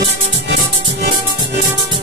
Música